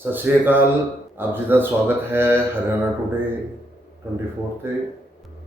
ਸਤਿ ਸ਼੍ਰੀ ਅਕਾਲ। ਆਪ ਜੀ ਦਾ ਸਵਾਗਤ ਹੈ ਹਰਿਆਣਾ ਟੁਡੇ 24 ਤੇ।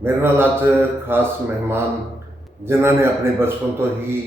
ਮੇਰੇ ਨਾਲ ਅੱਜ ਖਾਸ ਮਹਿਮਾਨ ਜਿਨ੍ਹਾਂ ਨੇ ਆਪਣੇ ਬਚਪਨ ਤੋਂ ਹੀ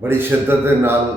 ਬੜੀ ਸ਼ਿੱਦਤ ਦੇ ਨਾਲ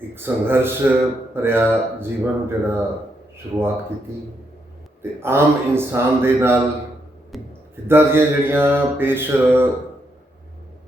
ਇੱਕ ਸੰਘਰਸ਼ ਭਰਿਆ ਜੀਵਨ ਜਿਹੜਾ ਸ਼ੁਰੂਆਤ ਕੀਤੀ ਤੇ ਆਮ ਇਨਸਾਨ ਦੇ ਨਾਲ ਕਿੱਦਾਂ ਦੀਆਂ ਜਿਹੜੀਆਂ ਪੇਸ਼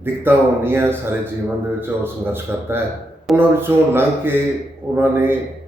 ਦਿੱਕਤਾਂ ਹੁੰਦੀਆਂ ਸਾਰੇ ਜੀਵਨ ਦੇ ਵਿੱਚ ਉਹ ਸੰਘਰਸ਼ ਕਰਦਾ ਹੈ। ਉਹਨਾਂ ਵਿੱਚੋਂ ਲੰਘ ਕੇ ਉਹਨਾਂ ਨੇ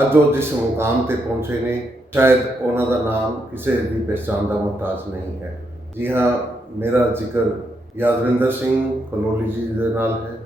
ਅੱਜ ਉਹ ਜਿਸ ਮੁਕਾਮ ਤੇ ਪਹੁੰਚੇ ਨੇ, ਸ਼ਾਇਦ ਉਹਨਾਂ ਦਾ ਨਾਮ ਕਿਸੇ ਦੀ ਪਛਾਣ ਦਾ ਮੁਹਤਾਜ ਨਹੀਂ ਹੈ। ਜੀ ਹਾਂ, ਮੇਰਾ ਜ਼ਿਕਰ ਯਾਦਵਿੰਦਰ ਸਿੰਘ ਕਲੋਲੀ ਜੀ ਦੇ ਨਾਲ ਹੈ,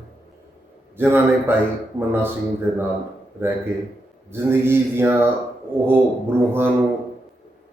ਜਿਨ੍ਹਾਂ ਨੇ ਭਾਈ ਮੰਨਾ ਸਿੰਘ ਦੇ ਨਾਲ ਰਹਿ ਕੇ ਜ਼ਿੰਦਗੀ ਦੀਆਂ ਉਹ ਬਰੂਹਾਂ ਨੂੰ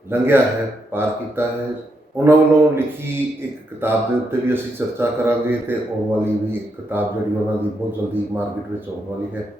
ਲੰਘਿਆ ਹੈ, ਪਾਰ ਕੀਤਾ ਹੈ। ਉਹਨਾਂ ਵੱਲੋਂ ਲਿਖੀ ਇੱਕ ਕਿਤਾਬ ਦੇ ਉੱਤੇ ਵੀ ਅਸੀਂ ਚਰਚਾ ਕਰਾਂਗੇ ਤੇ ਆਉਣ ਵਾਲੀ ਵੀ ਇੱਕ ਕਿਤਾਬ ਜਿਹੜੀ ਉਹਨਾਂ ਦੀ ਬਹੁਤ ਜਲਦੀ ਮਾਰਕੀਟ ਵਿੱਚ ਆਉਣ ਵਾਲੀ ਹੈ।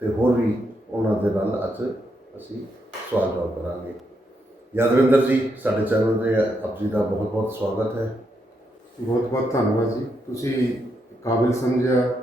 ਤੇ ਹੋਰ ਵੀ ਉਹਨਾਂ ਦੇ ਨਾਲ ਅੱਜ ਅਸੀਂ ਸਵਾਲ ਜਵਾਬ ਕਰਾਂਗੇ। ਯਾਦਵਿੰਦਰ ਜੀ, ਸਾਡੇ ਚੈਨਲ ਤੇ ਆਪ ਜੀ ਦਾ ਬਹੁਤ ਬਹੁਤ ਸਵਾਗਤ ਹੈ। ਬਹੁਤ ਬਹੁਤ ਧੰਨਵਾਦ ਜੀ। ਤੁਸੀਂ ਕਾਬਿਲ ਸਮਝਿਆ,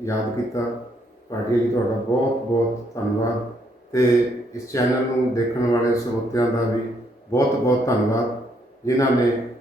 ਯਾਦ ਕੀਤਾ। ਪਾਰਟੀ ਜੀ ਤੁਹਾਡਾ ਬਹੁਤ ਬਹੁਤ ਧੰਨਵਾਦ। ਤੇ ਇਸ ਚੈਨਲ ਨੂੰ ਦੇਖਣ ਵਾਲੇ ਸਰੋਤਿਆਂ ਦਾ ਵੀ ਬਹੁਤ ਬਹੁਤ ਧੰਨਵਾਦ, ਜਿਨ੍ਹਾਂ ਨੇ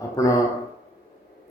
ਆਪਣਾ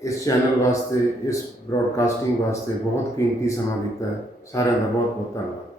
ਇਸ ਚੈਨਲ ਵਾਸਤੇ, ਇਸ ਬ੍ਰਾਡਕਾਸਟਿੰਗ ਵਾਸਤੇ ਬਹੁਤ ਕੀਮਤੀ ਸਮਾਂ ਦਿੱਤਾ ਸਾਰਿਆਂ ਦਾ ਬਹੁਤ ਬਹੁਤ ਧੰਨਵਾਦ।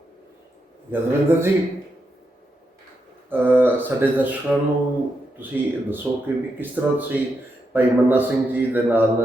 ਯਾਦਵਿੰਦਰ ਜੀ ਸਾਡੇ ਦਰਸ਼ਕਾਂ ਨੂੰ ਤੁਸੀਂ ਦੱਸੋ ਕਿ ਵੀ ਕਿਸ ਤਰ੍ਹਾਂ ਤੁਸੀਂ ਭਾਈ ਮੰਨਾ ਸਿੰਘ ਜੀ ਦੇ ਨਾਲ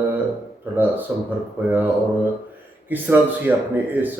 ਤੁਹਾਡਾ ਸੰਪਰਕ ਹੋਇਆ ਔਰ ਕਿਸ ਤਰ੍ਹਾਂ ਤੁਸੀਂ ਆਪਣੇ ਇਸ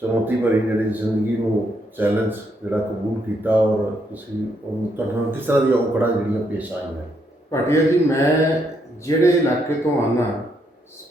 ਚੁਣੌਤੀ ਭਰੀ ਜਿਹੜੀ ਜ਼ਿੰਦਗੀ ਨੂੰ ਚੈਲੰਜ ਜਿਹੜਾ ਕਬੂਲ ਕੀਤਾ ਔਰ ਤੁਸੀਂ ਉਹਨੂੰ ਤੁਹਾਨੂੰ ਕਿਸ ਤਰ੍ਹਾਂ ਦੀਆਂ ਔਕੜਾਂ ਜਿਹੜੀਆਂ ਪੇਸ਼ ਆਈਆਂ? ਭਾਟੀਆ ਜੀ, ਮੈਂ ਜਿਹੜੇ ਇਲਾਕੇ ਤੋਂ ਆਨਾ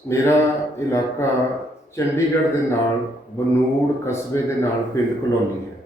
ਮੇਰਾ ਇਲਾਕਾ ਚੰਡੀਗੜ੍ਹ ਦੇ ਨਾਲ ਬਨੂੜ ਕਸਬੇ ਦੇ ਨਾਲ ਪਿੰਡ ਕਲੋਨੀ ਹੈ।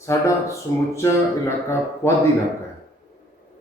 ਸਾਡਾ ਸਮੁੱਚਾ ਇਲਾਕਾ ਪੁਆਧੀ ਇਲਾਕਾ ਹੈ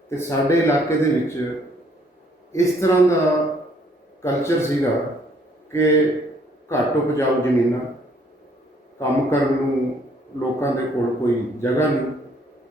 ਤੇ ਸਾਡੇ ਇਲਾਕੇ ਦੇ ਵਿੱਚ ਇਸ ਤਰ੍ਹਾਂ ਦਾ ਕਲਚਰ ਸੀਗਾ ਕਿ ਘੱਟ ਉਪਜਾਊ ਜ਼ਮੀਨਾਂ, ਕੰਮ ਕਰਨ ਨੂੰ ਲੋਕਾਂ ਦੇ ਕੋਲ ਕੋਈ ਜਗ੍ਹਾ ਨਹੀਂ,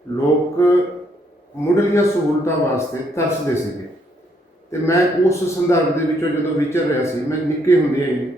ਲੋਕ ਮੁੱਢਲੀਆਂ ਸਹੂਲਤਾਂ ਵਾਸਤੇ ਤਰਸਦੇ ਸੀਗੇ। ਤੇ ਮੈਂ ਉਸ ਸੰਦਰਭ ਦੇ ਵਿੱਚੋਂ ਜਦੋਂ ਵਿਚਰ ਰਿਹਾ ਸੀ, ਮੈਂ ਨਿੱਕੇ ਹੁੰਦੇ ਹੀ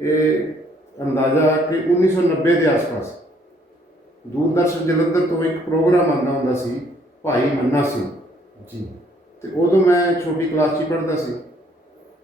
ਇਹ ਅੰਦਾਜ਼ਾ ਕਿ 1990 ਦੇ ਆਸ-ਪਾਸ ਦੂਰਦਰਸ਼ਨ ਜਲੰਧਰ ਤੋਂ ਇੱਕ ਪ੍ਰੋਗਰਾਮ ਆਉਂਦਾ ਹੁੰਦਾ ਸੀ ਭਾਈ ਮੰਨਾ ਸਿੰਘ। ਜੀ। ਤੇ ਉਦੋਂ ਮੈਂ ਛੋਟੀ ਕਲਾਸ 'ਚ ਹੀ ਪੜ੍ਹਦਾ ਸੀ।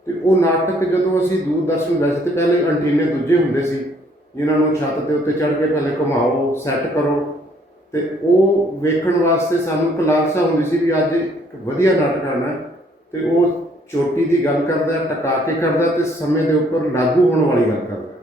ਤੇ ਉਹ ਨਾਟਕ ਜਦੋਂ ਅਸੀਂ ਦੂਰਦਰਸ਼ਨ ਵੈਸੇ ਤੇ ਪਹਿਲੇ ਐਂਟੀਨੇ ਦੂਜੇ ਹੁੰਦੇ ਸੀ ਜਿਨ੍ਹਾਂ ਨੂੰ ਛੱਤ ਦੇ ਉੱਤੇ ਚੜ੍ਹ ਕੇ ਪਹਿਲੇ ਘੁਮਾਓ ਸੈੱਟ ਕਰੋ। ਤੇ ਉਹ ਵੇਖਣ ਵਾਸਤੇ ਸਾਨੂੰ ਇੱਕ ਲਾਲਸਾ ਹੁੰਦੀ ਸੀ ਵੀ ਅੱਜ ਇੱਕ ਵਧੀਆ ਨਾਟਕ ਆਉਣਾ ਹੈ। ਤੇ ਉਹ ਚੋਟੀ ਦੀ ਗੱਲ ਕਰਦਾ ਹੈ, ਟਕਾ ਕੇ ਕਰਦਾ ਤੇ ਸਮੇਂ ਦੇ ਉੱਪਰ ਲਾਗੂ ਹੋਣ ਵਾਲੀ ਗੱਲ ਕਰਦਾ। ਹੈ।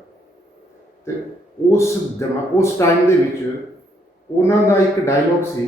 ਤੇ ਉਸ ਉਸ ਟਾਈਮ ਦੇ ਵਿੱਚ ਉਹਨਾਂ ਦਾ ਇੱਕ ਡਾਇਲੋਗ ਸੀ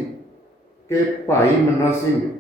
ਕਿ ਭਾਈ ਮੰਨਾ ਸਿੰਘ,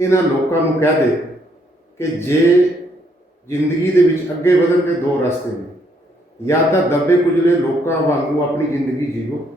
ਇਹਨਾਂ ਲੋਕਾਂ ਨੂੰ ਕਹਿ ਦੇ ਕਿ ਜੇ ਜ਼ਿੰਦਗੀ ਦੇ ਵਿੱਚ ਅੱਗੇ ਵਧਣ ਦੇ ਦੋ ਰਸਤੇ ਨੇ, ਜਾਂ ਤਾਂ ਦੱਬੇ ਕੁਚਲੇ ਲੋਕਾਂ ਵਾਂਗੂ ਆਪਣੀ ਜ਼ਿੰਦਗੀ ਜੀਵੋ,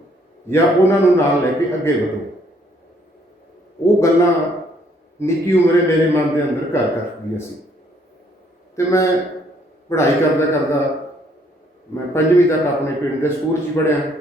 ਜਾਂ ਉਹਨਾਂ ਨੂੰ ਨਾਲ ਲੈ ਕੇ ਅੱਗੇ ਵਧੋ। ਉਹ ਗੱਲਾਂ ਨਿੱਕੀ ਉਮਰੇ ਮੇਰੇ ਮਨ ਦੇ ਅੰਦਰ ਘਰ ਕਰ ਗਈਆਂ ਸੀ। ਤੇ ਮੈਂ ਪੜ੍ਹਾਈ ਕਰਦਾ ਕਰਦਾ ਮੈਂ ਪੰਜਵੀਂ ਤੱਕ ਆਪਣੇ ਪਿੰਡ ਦੇ ਸਕੂਲ 'ਚ ਹੀ ਪੜ੍ਹਿਆ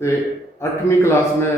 ਤੇ 8ਵੀਂ ਕਲਾਸ ਮੈਂ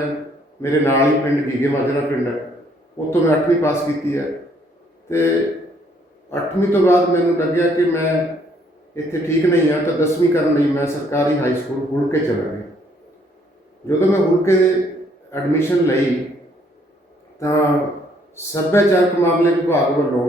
ਮੇਰੇ ਨਾਲ ਹੀ ਪਿੰਡ ਗੀਗੇ ਮਾਜਰਾ ਪਿੰਡ ਹੈ। ਉੱਥੋਂ ਮੈਂ 8ਵੀਂ ਪਾਸ ਕੀਤੀ ਹੈ ਤੇ 8ਵੀਂ ਤੋਂ ਬਾਅਦ ਮੈਨੂੰ ਲੱਗਿਆ ਕਿ ਮੈਂ ਇੱਥੇ ਠੀਕ ਨਹੀਂ ਆ ਤਾਂ 10ਵੀਂ ਕਰਨ ਲਈ ਮੈਂ ਸਰਕਾਰੀ ਹਾਈ ਸਕੂਲ ਹੁਲਕੇ ਚਲਾ ਗਿਆ। ਜਦੋਂ ਮੈਂ ਹੁਲਕੇ ਐਡਮਿਸ਼ਨ ਲਈ ਤਾਂ ਸੱਭਿਆਚਾਰਕ ਮਾਮਲੇ ਵਿਭਾਗ ਵੱਲੋਂ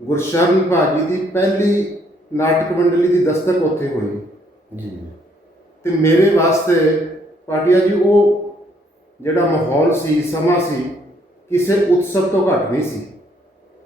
ਗੁਰਸ਼ਰਨ ਭਾਜੀ ਦੀ ਪਹਿਲੀ ਨਾਟਕ ਮੰਡਲੀ ਦੀ ਦਸਤਕ ਉੱਥੇ ਹੋਈ। ਜੀ। ਤੇ ਮੇਰੇ ਵਾਸਤੇ ਪਾਟਿਆ ਜੀ ਉਹ ਜਿਹੜਾ ਮਾਹੌਲ ਸੀ ਸਮਾਂ ਸੀ ਕਿਸੇ ਉਤਸਵ ਤੋਂ ਘੱਟ ਨਹੀਂ ਸੀ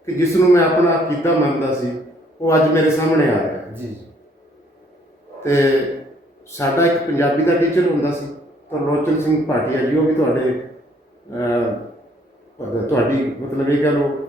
ਕਿ ਜਿਸ ਨੂੰ ਮੈਂ ਆਪਣਾ ਅਕੀਦਾ ਮੰਨਦਾ ਸੀ ਉਹ ਅੱਜ ਮੇਰੇ ਸਾਹਮਣੇ ਆ ਰਿਹਾ। ਜੀ। ਤੇ ਸਾਡਾ ਇੱਕ ਪੰਜਾਬੀ ਦਾ ਟੀਚਰ ਹੁੰਦਾ ਸੀ ਤਰਲੋਚਨ ਸਿੰਘ ਭਾਟੀਆ ਜੀ ਉਹ ਵੀ ਤੁਹਾਡੇ ਤੁਹਾਡੀ ਮਤਲਬ ਇਹ ਕਹ ਲਓ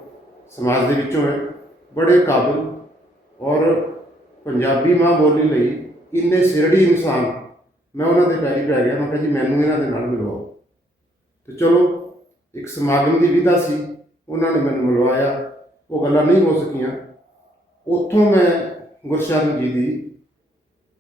ਸਮਾਜ ਦੇ ਵਿੱਚੋਂ ਹੈ। ਬੜੇ ਕਾਬਲ ਔਰ ਪੰਜਾਬੀ ਮਾਂ ਬੋਲੀ ਲਈ ਇੰਨੇ ਸਿਰੜੀ ਇਨਸਾਨ। ਮੈਂ ਉਹਨਾਂ ਦੇ ਪੈਰੀ ਪੈ ਗਿਆ, ਮੈਂ ਕਿਹਾ ਜੀ ਮੈਨੂੰ ਇਹਨਾਂ ਦੇ ਨਾਲ ਮਿਲਵਾਓ। ਤੇ ਚਲੋ, ਇੱਕ ਸਮਾਗਮ ਦੀ ਵਿਧਾ ਸੀ, ਉਹਨਾਂ ਨੇ ਮੈਨੂੰ ਮਿਲਵਾਇਆ। ਉਹ ਗੱਲਾਂ ਨਹੀਂ ਹੋ ਸਕੀਆਂ। ਉੱਥੋਂ ਮੈਂ ਗੁਰਸ਼ਰਨ ਜੀ ਦੀ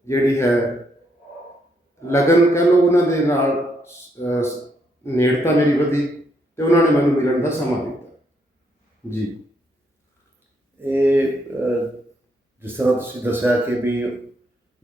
ਜਿਹੜੀ ਹੈ ਲਗਨ ਕਹ ਲਓ, ਉਹਨਾਂ ਦੇ ਨਾਲ ਨੇੜਤਾ ਮੇਰੀ ਵਧੀ ਤੇ ਉਹਨਾਂ ਨੇ ਮੈਨੂੰ ਮਿਲਣ ਦਾ ਸਮਾਂ ਦਿੱਤਾ। ਜੀ। ਇਹ ਜਿਸ ਤਰ੍ਹਾਂ ਤੁਸੀਂ ਦੱਸਿਆ ਕਿ ਵੀ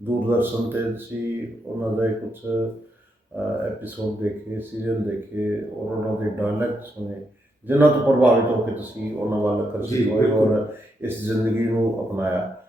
ਦੂਰਦਰਸ਼ਨ ਤੇ ਸੀ ਉਹਨਾਂ ਦੇ ਕੁਝ ਐਪੀਸੋਡ ਦੇਖੇ ਸੀਰੀਅਲ ਦੇਖੇ ਔਰ ਉਹਨਾਂ ਦੇ ਡਾਇਲੈਕਟ ਸੁਣੇ ਜਿਨ੍ਹਾਂ ਤੋਂ ਪ੍ਰਭਾਵਿਤ ਹੋ ਕੇ ਤੁਸੀਂ ਉਹਨਾਂ ਵੱਲ ਆਕਰਸ਼ਿਤ ਹੋਏ। ਔਰ ਇਸ ਜ਼ਿੰਦਗੀ ਨੂੰ ਅਪਣਾਇਆ।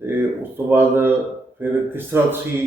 ਤੇ ਉਸ ਤੋਂ ਬਾਅਦ ਫਿਰ ਕਿਸ ਤਰ੍ਹਾਂ ਤੁਸੀਂ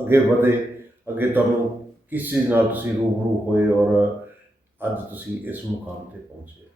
ਅੱਗੇ ਵਧੇ? ਅੱਗੇ ਤੁਹਾਨੂੰ ਕਿਸ ਚੀਜ਼ ਨਾਲ ਤੁਸੀਂ ਰੂਬਰੂ ਹੋਏ ਔਰ ਅੱਜ ਤੁਸੀਂ ਇਸ ਮੁਕਾਮ ਤੇ ਪਹੁੰਚੇ?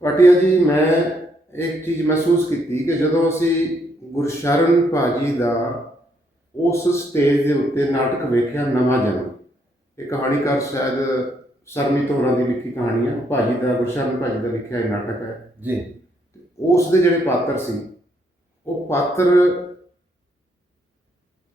ਪਾਟਿਆ ਜੀ ਮੈਂ ਇੱਕ ਚੀਜ਼ ਮਹਿਸੂਸ ਕੀਤੀ ਕਿ ਜਦੋਂ ਅਸੀਂ ਗੁਰਸ਼ਰਨ ਭਾਜੀ ਦਾ ਉਸ ਸਟੇਜ ਦੇ ਉੱਤੇ ਨਾਟਕ ਵੇਖਿਆ ਨਵਾਂ ਜਨਮ ਇਹ ਕਹਾਣੀਕਾਰ ਸ਼ਾਇਦ ਸਰਮੀਤ ਹੋਰਾਂ ਦੀ ਲਿਖੀ ਕਹਾਣੀ ਹੈ ਭਾਜੀ ਦਾ ਗੁਰਸ਼ਰਨ ਭਾਜੀ ਦਾ ਲਿਖਿਆ ਇਹ ਨਾਟਕ ਹੈ। ਜੀ। ਉਸ ਦੇ ਜਿਹੜੇ ਪਾਤਰ ਸੀ ਉਹ ਪਾਤਰ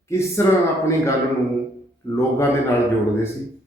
ਕਿਸ ਤਰ੍ਹਾਂ ਆਪਣੀ ਗੱਲ ਨੂੰ ਲੋਕਾਂ ਦੇ ਨਾਲ ਜੋੜਦੇ ਸੀ?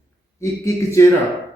ਇੱਕ ਇੱਕ ਚਿਹਰਾ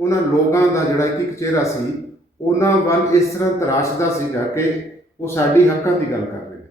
ਉਹਨਾਂ ਲੋਕਾਂ ਦਾ ਜਿਹੜਾ ਇੱਕ ਇੱਕ ਚਿਹਰਾ ਸੀ ਉਹਨਾਂ ਵੱਲ ਇਸ ਤਰ੍ਹਾਂ ਤਰਾਸ਼ਦਾ ਸੀਗਾ ਕਿ ਉਹ ਸਾਡੀ ਹੱਕਾਂ ਦੀ ਗੱਲ ਕਰ ਰਹੇ ਨੇ।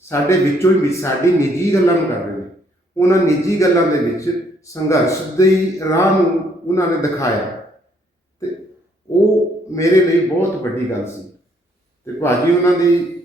ਸਾਡੇ ਵਿੱਚੋਂ ਹੀ ਸਾਡੀ ਨਿੱਜੀ ਗੱਲਾਂ ਨੂੰ ਕਰ ਰਹੇ ਨੇ। ਉਹਨਾਂ ਨਿੱਜੀ ਗੱਲਾਂ ਦੇ ਵਿੱਚ ਸੰਘਰਸ਼ ਦੀ ਰਾਹ ਨੂੰ ਉਹਨਾਂ ਨੇ ਦਿਖਾਇਆ। ਤੇ ਉਹ ਮੇਰੇ ਲਈ ਬਹੁਤ ਵੱਡੀ ਗੱਲ ਸੀ। ਤੇ ਭਾਜੀ ਉਹਨਾਂ ਦੀ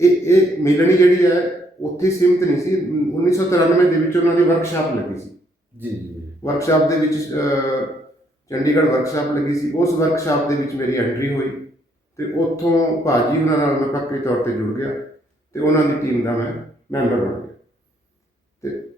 ਇਹ ਇਹ ਮਿਲਣੀ ਜਿਹੜੀ ਹੈ ਉੱਥੇ ਸੀਮਿਤ ਨਹੀਂ ਸੀ। 1993 ਦੇ ਵਿੱਚ ਉਹਨਾਂ ਦੀ ਵਰਕਸ਼ਾਪ ਲੱਗੀ ਸੀ। ਜੀ ਜੀ। ਵਰਕਸ਼ਾਪ ਦੇ ਵਿੱਚ ਚੰਡੀਗੜ੍ਹ ਵਰਕਸ਼ਾਪ ਲੱਗੀ ਸੀ, ਉਸ ਵਰਕਸ਼ਾਪ ਦੇ ਵਿੱਚ ਮੇਰੀ ਐਂਟਰੀ ਹੋਈ ਤੇ ਉੱਥੋਂ ਭਾਜੀ ਉਹਨਾਂ ਨਾਲ ਮੈਂ ਪੱਕੇ ਤੌਰ ਤੇ ਜੁੜ ਗਿਆ ਤੇ ਉਹਨਾਂ ਦੀ ਟੀਮ ਦਾ ਮੈਂ ਮੈਂਬਰ ਬਣ ਗਿਆ। ਤੇ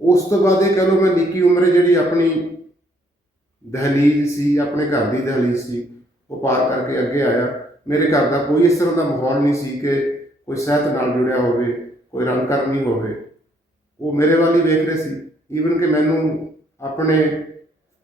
ਉਸ ਤੋਂ ਬਾਅਦ ਇਹ ਕਹ ਲਓ ਮੈਂ ਨਿੱਕੀ ਉਮਰੇ ਜਿਹੜੀ ਆਪਣੀ ਦਹਲੀਜ਼ ਸੀ, ਆਪਣੇ ਘਰ ਦੀ ਦਹਲੀਜ਼ ਸੀ, ਉਹ ਪਾਰ ਕਰਕੇ ਅੱਗੇ ਆਇਆ। ਮੇਰੇ ਘਰ ਦਾ ਕੋਈ ਇਸ ਤਰ੍ਹਾਂ ਦਾ ਮਾਹੌਲ ਨਹੀਂ ਸੀ ਕਿ ਕੋਈ ਸਹਿਤ ਨਾਲ ਜੁੜਿਆ ਹੋਵੇ, ਕੋਈ ਰੰਗ ਰੰਗਕਰਮੀ ਹੋਵੇ। ਉਹ ਮੇਰੇ ਵੱਲ ਹੀ ਵੇਖ ਰਹੇ ਸੀ। ਈਵਨ ਕਿ ਮੈਨੂੰ ਆਪਣੇ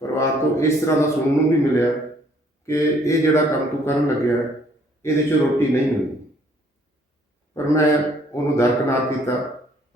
ਪਰਿਵਾਰ ਤੋਂ ਇਸ ਤਰ੍ਹਾਂ ਦਾ ਸੁਣਨ ਨੂੰ ਵੀ ਮਿਲਿਆ ਕਿ ਇਹ ਜਿਹੜਾ ਕੰਮ ਤੂੰ ਕਰਨ ਲੱਗਿਆ, ਇਹਦੇ 'ਚੋਂ ਰੋਟੀ ਨਹੀਂ ਮਿਲਦੀ ਪਰ ਮੈਂ ਉਹਨੂੰ ਦਰਕਨਾਰ ਕੀਤਾ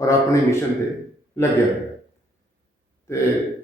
ਔਰ ਆਪਣੇ ਮਿਸ਼ਨ ਤੇ ਲੱਗਿਆ ਰਿਹਾ। ਤੇ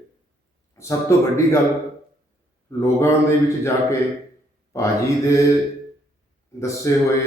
ਸਭ ਤੋਂ ਵੱਡੀ ਗੱਲ, ਲੋਕਾਂ ਦੇ ਵਿੱਚ ਜਾ ਕੇ ਭਾਜੀ ਦੇ ਦੱਸੇ ਹੋਏ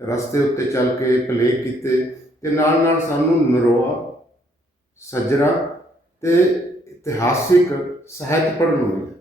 ਰਸਤੇ ਉੱਤੇ ਚੱਲ ਕੇ ਪਲੇ ਕੀਤੇ ਤੇ ਨਾਲ ਨਾਲ ਸਾਨੂੰ ਨਰੋਆ ਸੱਜਰਾ ਤੇ ਇਤਿਹਾਸਿਕ ਸਾਹਿਤ ਪੜ੍ਹਨ ਨੂੰ ਮਿਲਿਆ।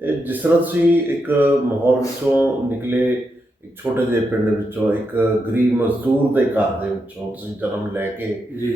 ਇਹ ਜਿਸ ਤਰ੍ਹਾਂ ਤੁਸੀਂ ਇੱਕ ਮਾਹੌਲ ਵਿੱਚੋਂ ਨਿਕਲੇ ਇੱਕ ਛੋਟੇ ਜਿਹੇ ਪਿੰਡ ਵਿੱਚੋਂ ਇੱਕ ਗਰੀਬ ਮਜ਼ਦੂਰ ਦੇ ਘਰ ਦੇ ਵਿੱਚੋਂ ਤੁਸੀਂ ਜਨਮ ਲੈ ਕੇ ਜੀ।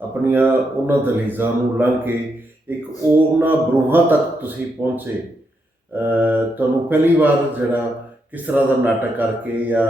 ਆਪਣੀਆਂ ਉਹਨਾਂ ਦਲੀਜ਼ਾਂ ਨੂੰ ਲੰਘ ਕੇ ਇੱਕ ਉਹਨਾਂ ਬਰੂਹਾਂ ਤੱਕ ਤੁਸੀਂ ਪਹੁੰਚੇ ਤੁਹਾਨੂੰ ਪਹਿਲੀ ਵਾਰ ਜਿਹੜਾ ਕਿਸ ਤਰ੍ਹਾਂ ਦਾ ਨਾਟਕ ਕਰਕੇ ਜਾਂ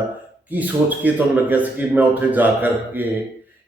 ਕੀ ਸੋਚ ਕੇ ਤੁਹਾਨੂੰ ਲੱਗਿਆ ਸੀ ਕਿ ਮੈਂ ਉੱਥੇ ਜਾ ਕਰਕੇ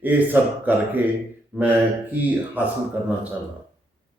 ਇਹ ਸਭ ਕਰਕੇ ਮੈਂ ਕੀ ਹਾਸਲ ਕਰਨਾ ਚਾਹੁੰਦਾ?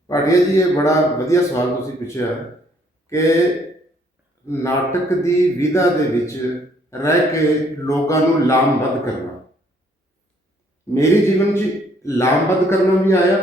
ਭਾਟੀਆ ਜੀ, ਇਹ ਬੜਾ ਵਧੀਆ ਸਵਾਲ ਤੁਸੀਂ ਪੁੱਛਿਆ ਕਿ ਨਾਟਕ ਦੀ ਵਿਧਾ ਦੇ ਵਿੱਚ ਰਹਿ ਕੇ ਲੋਕਾਂ ਨੂੰ ਲਾਮਬੱਧ ਕਰਨਾ। ਮੇਰੇ ਜੀਵਨ 'ਚ ਲਾਮਬੱਧ ਕਰਨਾ ਵੀ ਆਇਆ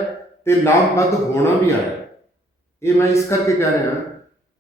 ਤੇ ਲਾਮਬੱਧ ਹੋਣਾ ਵੀ ਆਇਆ। ਇਹ ਮੈਂ ਇਸ ਕਰਕੇ ਕਹਿ ਰਿਹਾ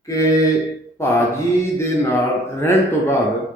ਕਿ ਭਾਜੀ ਦੇ ਨਾਲ ਰਹਿਣ ਤੋਂ ਬਾਅਦ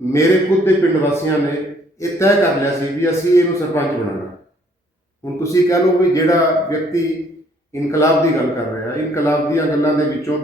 ਮੇਰੇ ਖੁਦ ਦੇ ਪਿੰਡ ਵਾਸੀਆਂ ਨੇ ਇਹ ਤੈਅ ਕਰ ਲਿਆ ਸੀ ਵੀ ਅਸੀਂ ਇਹਨੂੰ ਸਰਪੰਚ ਬਣਾਉਣਾ। ਹੁਣ ਤੁਸੀਂ ਕਹਿ ਲਓ ਵੀ ਜਿਹੜਾ ਵਿਅਕਤੀ ਇਨਕਲਾਬ ਦੀ ਗੱਲ ਕਰ ਰਿਹਾ ਇਨਕਲਾਬ ਦੀਆਂ ਗੱਲਾਂ ਦੇ ਵਿੱਚੋਂ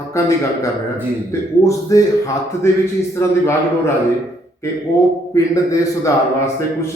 ਹੱਕਾਂ ਦੀ ਗੱਲ ਕਰ ਰਿਹਾ। ਤੇ ਉਸ ਦੇ ਹੱਥ ਦੇ ਵਿੱਚ ਇਸ ਤਰ੍ਹਾਂ ਦੀ ਵਾਗਡੋਰ ਆ ਜੇ ਕਿ ਉਹ ਪਿੰਡ ਦੇ ਸੁਧਾਰ ਵਾਸਤੇ ਕੁਝ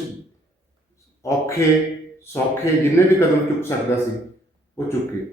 ਔਖੇ ਸੌਖੇ ਜਿੰਨੇ ਵੀ ਕਦਮ ਚੁੱਕ ਸਕਦਾ ਸੀ ਉਹ ਚੁੱਕੇ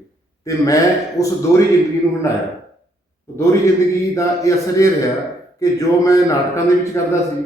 ਤੇ ਮੈਂ ਉਸ ਦੋਹਰੀ ਜ਼ਿੰਦਗੀ ਨੂੰ ਹੰਡਾਇਆ ਦੋਹਰੀ ਜ਼ਿੰਦਗੀ ਦਾ ਇਹ ਅਸਰ ਇਹ ਰਿਹਾ ਕਿ ਜੋ ਮੈਂ ਨਾਟਕਾਂ ਦੇ ਵਿੱਚ ਕਰਦਾ ਸੀ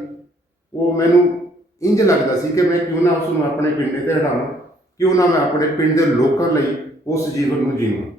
ਉਹ ਮੈਨੂੰ ਇੰਜ ਲੱਗਦਾ ਸੀ ਕਿ ਮੈਂ ਕਿਉਂ ਨਾ ਉਸ ਨੂੰ ਆਪਣੇ ਪਿੰਡੇ ਤੇ ਹਟਾਵਾਂ, ਕਿਉਂ ਨਾ ਮੈਂ ਆਪਣੇ ਪਿੰਡ ਦੇ ਲੋਕਾਂ ਲਈ ਉਸ ਜੀਵਨ ਨੂੰ ਜੀਵਾਂ।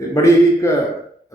ਤੇ ਬੜੀ ਇੱਕ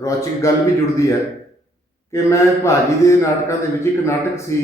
ਰੌਚਕ ਗੱਲ ਵੀ ਜੁੜਦੀ ਹੈ ਕਿ ਮੈਂ ਭਾਜੀ ਦੇ ਨਾਟਕਾਂ ਦੇ ਵਿੱਚ ਇੱਕ ਨਾਟਕ ਸੀ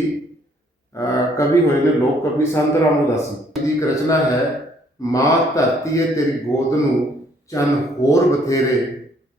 ਕਵੀ ਹੋਏ ਨੇ ਲੋਕ ਕਵੀ ਸੰਤ ਰਾਮ ਉਦਾਸੀ ਦੀ ਇੱਕ ਰਚਨਾ ਹੈ, ਮਾਂ ਧਰਤੀ ਏ ਤੇਰੀ ਗੋਦ ਨੂੰ, ਚੰਨ ਹੋਰ ਬਥੇਰੇ,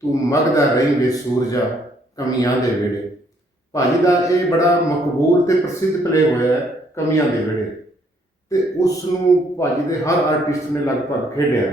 ਤੂੰ ਮਗਦਾ ਰਹੀ ਸੂਰਜਾ ਕਮੀਆਂ ਦੇ ਵੇੜੇ ਭਾਜੀ ਦਾ ਇਹ ਬੜਾ ਮਕਬੂਲ ਤੇ ਪ੍ਰਸਿੱਧ ਪਲੇ ਹੋਇਆ ਹੈ। ਕਮੀਆਂ ਦੇ ਵੇੜੇ ਤੇ ਉਸ ਨੂੰ ਭਾਜੀ ਦੇ ਹਰ ਆਰਟਿਸਟ ਨੇ ਲਗਭਗ ਖੇਡਿਆ।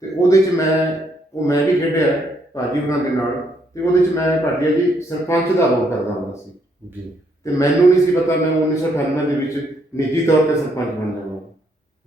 ਤੇ ਉਹਦੇ 'ਚ ਮੈਂ ਉਹ ਮੈਂ ਵੀ ਖੇਡਿਆ ਭਾਜੀ ਉਹਨਾਂ ਦੇ ਨਾਲ। ਤੇ ਉਹਦੇ 'ਚ ਮੈਂ ਭਾਟੀਆ ਜੀ ਸਰਪੰਚ ਦਾ ਰੋਲ ਕਰਦਾ ਹੁੰਦਾ ਸੀ। ਜੀ। ਤੇ ਮੈਨੂੰ ਨਹੀਂ ਸੀ ਪਤਾ ਮੈਂ 1998 ਦੇ ਵਿੱਚ ਨਿੱਜੀ ਤੌਰ ਤੇ ਸਰਪੰਚ ਬਣ ਜਾਵਾਂ।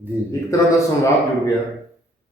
ਜੀ ਜੀ। ਇੱਕ ਤਰ੍ਹਾਂ ਦਾ ਸੰਵਾਦ ਜੁੜ ਗਿਆ।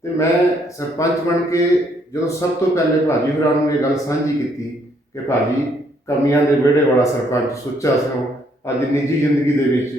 ਤੇ ਮੈਂ ਸਰਪੰਚ ਬਣ ਕੇ ਜਦੋਂ ਸਭ ਤੋਂ ਪਹਿਲੇ ਭਾਜੀ ਹੋਰਾਂ ਨੂੰ ਇਹ ਗੱਲ ਸਾਂਝੀ ਕੀਤੀ ਕਿ ਭਾਜੀ ਕਮੀਆਂ ਦੇ ਵਿਹੜੇ ਵਾਲਾ ਸਰਪੰਚ ਸੁੱਚਾ ਸਿੰਘ ਅੱਜ ਨਿੱਜੀ ਜ਼ਿੰਦਗੀ ਦੇ ਵਿੱਚ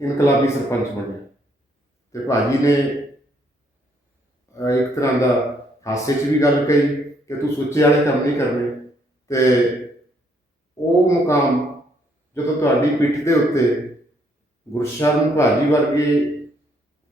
ਇਨਕਲਾਬੀ ਸਰਪੰਚ ਬਣਿਆ। ਤੇ ਭਾਜੀ ਨੇ ਇੱਕ ਤਰ੍ਹਾਂ ਦਾ ਹਾਸੇ 'ਚ ਵੀ ਗੱਲ ਕਹੀ ਕਿ ਤੂੰ ਸੁੱਚੇ ਵਾਲੇ ਕੰਮ ਨਹੀਂ ਕਰਨੇ। ਤੇ ਉਹ ਮੁਕਾਮ ਜਦੋਂ ਤੁਹਾਡੀ ਪਿੱਠ ਦੇ ਉੱਤੇ ਗੁਰਸ਼ਰਨ ਭਾਜੀ ਵਰਗੇ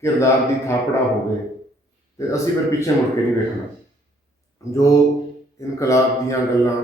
ਕਿਰਦਾਰ ਦੀ ਥਾਪੜਾ ਹੋਵੇ, ਤੇ ਅਸੀਂ ਫਿਰ ਪਿੱਛੇ ਮੁੜ ਕੇ ਨਹੀਂ ਵੇਖਣਾ। ਜੋ ਇਨਕਲਾਬ ਦੀਆਂ ਗੱਲਾਂ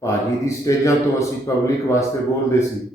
ਭਾਜੀ ਦੀ ਸਟੇਜਾਂ ਤੋਂ ਅਸੀਂ ਪਬਲਿਕ ਵਾਸਤੇ ਬੋਲਦੇ ਸੀ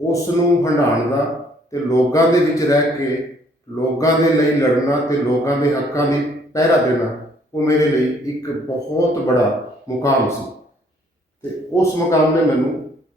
ਉਸ ਨੂੰ ਹੰਡਾਉਣ ਦਾ ਤੇ ਲੋਕਾਂ ਦੇ ਵਿੱਚ ਰਹਿ ਕੇ ਲੋਕਾਂ ਦੇ ਲਈ ਲੜਨਾ ਤੇ ਲੋਕਾਂ ਦੇ ਹੱਕਾਂ ਦੀ ਪਹਿਰਾ ਦੇਣਾ, ਉਹ ਮੇਰੇ ਲਈ ਇੱਕ ਬਹੁਤ ਬੜਾ ਮੁਕਾਮ ਸੀ। ਤੇ ਉਸ ਮੁਕਾਮ ਨੇ ਮੈਨੂੰ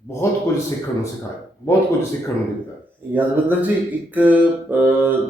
ਬਹੁਤ ਕੁਝ ਸਿੱਖਣ ਨੂੰ ਸਿਖਾਇਆ, ਬਹੁਤ ਕੁਝ ਸਿੱਖਣ ਨੂੰ ਦਿੱਤਾ। ਯਾਦਵਿੰਦਰ ਜੀ, ਇੱਕ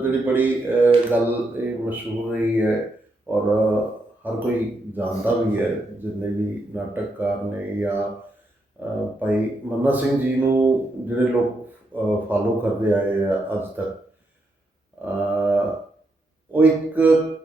ਜਿਹੜੀ ਬੜੀ ਗੱਲ ਇਹ ਮਸ਼ਹੂਰ ਰਹੀ ਹੈ ਔਰ ਹਰ ਕੋਈ ਜਾਣਦਾ ਵੀ ਹੈ, ਜਿੰਨੇ ਵੀ ਨਾਟਕਕਾਰ ਨੇ ਜਾਂ ਭਾਈ ਮੰਨਾ ਸਿੰਘ ਜੀ ਨੂੰ ਜਿਹੜੇ ਲੋਕ ਫਾਲੋ ਕਰਦੇ ਆਏ ਆ ਅੱਜ ਤੱਕ ਉਹ ਇੱਕ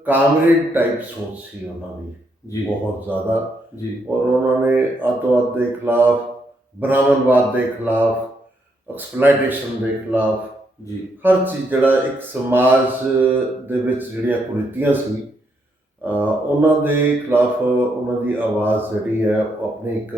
ਕਾਮਰੇਡ ਟਾਈਪ ਸੋਚ ਸੀ ਉਹਨਾਂ ਦੀ ਬਹੁਤ ਜ਼ਿਆਦਾ। ਜੀ। ਔਰ ਉਹਨਾਂ ਨੇ ਅੱਤਵਾਦ ਦੇ ਖਿਲਾਫ ਬਰਾਮਦਵਾਦ ਦੇ ਖਿਲਾਫ ਐਕਸਪਲੋਇਟੇਸ਼ਨ ਦੇ ਖਿਲਾਫ ਜੀ। ਹਰ ਚੀਜ਼ ਜਿਹੜਾ ਇੱਕ ਸਮਾਜ ਦੇ ਵਿੱਚ ਜਿਹੜੀਆਂ ਕੁਰੀਤੀਆਂ ਸੀ ਉਹਨਾਂ ਦੇ ਖਿਲਾਫ ਉਹਨਾਂ ਦੀ ਆਵਾਜ਼ ਜਿਹੜੀ ਹੈ ਉਹ ਆਪਣੇ ਇੱਕ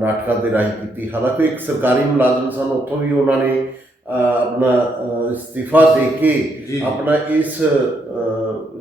ਨਾਟਕਾਂ ਦੇ ਰਾਹੀਂ ਕੀਤੀ। ਹਾਲਾਂਕਿ ਇੱਕ ਸਰਕਾਰੀ ਮੁਲਾਜ਼ਮ ਸਨ ਉੱਥੋਂ ਵੀ ਉਹਨਾਂ ਨੇ ਆਪਣਾ ਇਸਤੀਫਾ ਦੇ ਕੇ ਆਪਣਾ ਇਸ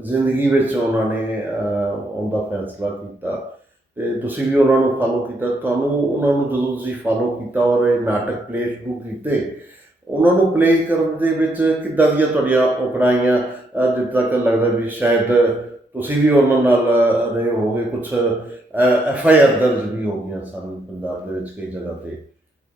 ਜ਼ਿੰਦਗੀ ਵਿੱਚ ਉਹਨਾਂ ਨੇ ਅਹ, ਆਉਣ ਦਾ ਫੈਸਲਾ ਕੀਤਾ। ਤੇ ਤੁਸੀਂ ਵੀ ਉਹਨਾਂ ਨੂੰ ਫਾਲੋ ਕੀਤਾ। ਤੁਹਾਨੂੰ ਉਹਨਾਂ ਨੂੰ ਜਦੋਂ ਤੁਸੀਂ ਫਾਲੋ ਕੀਤਾ ਔਰ ਇਹ ਨਾਟਕ ਪਲੇ ਸ਼ੁਰੂ ਕੀਤੇ ਉਹਨਾਂ ਨੂੰ ਪਲੇ ਕਰਨ ਦੇ ਵਿੱਚ ਕਿੱਦਾਂ ਦੀਆਂ ਤੁਹਾਡੀਆਂ ਅਹ, ਜਿੱਦਾਂ ਤੱਕ ਲੱਗਦਾ ਵੀ ਸ਼ਾਇਦ ਤੁਸੀਂ ਵੀ ਉਹਨਾਂ ਨਾਲ ਰਹੇ ਹੋਗੇ ਕੁਝ ਐਫ ਆਈ ਆਰ ਦਰਜ ਵੀ ਹੋ ਗਈਆਂ ਸਾਨੂੰ ਪੰਜਾਬ ਦੇ ਵਿੱਚ ਕਈ ਜਗ੍ਹਾ ਤੇ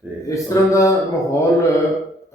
ਤੇ ਇਸ ਤਰ੍ਹਾਂ ਦਾ ਮਾਹੌਲ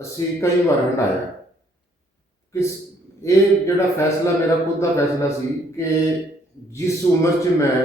ਅਸੀਂ ਕਈ ਵਾਰ ਹੰਡਾਇਆ ਕਿਸ, ਇਹ ਜਿਹੜਾ ਫੈਸਲਾ ਮੇਰਾ ਖੁਦ ਦਾ ਫੈਸਲਾ ਸੀ ਕਿ ਜਿਸ ਉਮਰ 'ਚ ਮੈਂ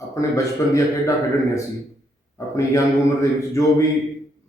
ਆਪਣੇ ਬਚਪਨ ਦੀਆਂ ਖੇਡਾਂ ਖੇਡਣੀਆਂ ਸੀ, ਆਪਣੀ ਯੰਗ ਉਮਰ ਦੇ ਵਿੱਚ ਜੋ ਵੀ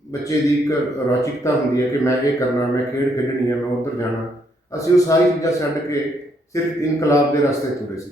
ਬੱਚੇ ਦੀ ਇੱਕ ਰੌਚਿਕਤਾ ਹੁੰਦੀ ਹੈ ਕਿ ਮੈਂ ਇਹ ਕਰਨਾ, ਮੈਂ ਖੇਡ ਖੇਡਣੀ ਹੈ, ਮੈਂ ਉੱਧਰ ਜਾਣਾ, ਅਸੀਂ ਉਹ ਸਾਰੀ ਚੀਜ਼ਾਂ ਛੱਡ ਕੇ ਸਿਰਫ ਇਨਕਲਾਬ ਦੇ ਰਸਤੇ ਤੁਰੇ ਸੀ।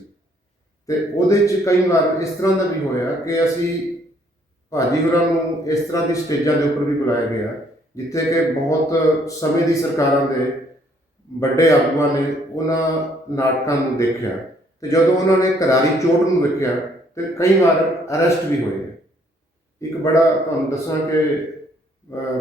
ਤੇ ਉਹਦੇ 'ਚ ਕਈ ਵਾਰ ਇਸ ਤਰ੍ਹਾਂ ਦਾ ਵੀ ਹੋਇਆ ਕਿ ਅਸੀਂ ਭਾਜੀ ਹੋਰਾਂ ਨੂੰ ਇਸ ਤਰ੍ਹਾਂ ਦੀ ਸਟੇਜਾਂ ਦੇ ਉੱਪਰ ਵੀ ਬੁਲਾਇਆ ਗਿਆ, ਜਿੱਥੇ ਕਿ ਬਹੁਤ ਸਮੇਂ ਦੀ ਸਰਕਾਰਾਂ ਦੇ ਵੱਡੇ ਆਗੂਆਂ ਨੇ ਉਹਨਾਂ ਨਾਟਕਾਂ ਨੂੰ ਦੇਖਿਆ ਤੇ ਜਦੋਂ ਉਹਨਾਂ ਨੇ ਕਰਾਰੀ ਚੋਟ ਨੂੰ ਵੇਖਿਆ ਤੇ ਕਈ ਵਾਰ ਅਰੈਸਟ ਵੀ ਹੋਏ ਇੱਕ ਬੜਾ ਤੁਹਾਨੂੰ ਦੱਸਾਂ ਕਿ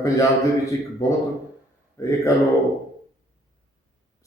ਪੰਜਾਬ ਦੇ ਵਿੱਚ ਇੱਕ ਬਹੁਤ, ਇਹ ਕਹ ਲਓ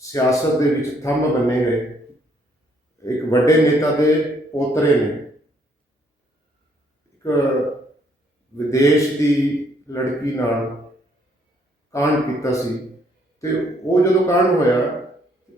ਸਿਆਸਤ ਦੇ ਵਿੱਚ ਥੰਮ ਬੰਨੇ ਗਏ। ਇੱਕ ਵੱਡੇ ਨੇਤਾ ਦੇ ਪੋਤਰੇ ਨੇ। ਇੱਕ ਵਿਦੇਸ਼ ਦੀ ਲੜਕੀ ਨਾਲ ਕਾਂਡ ਕੀਤਾ ਸੀ ਤੇ ਉਹ ਜਦੋਂ ਕਾਂਡ ਹੋਇਆ,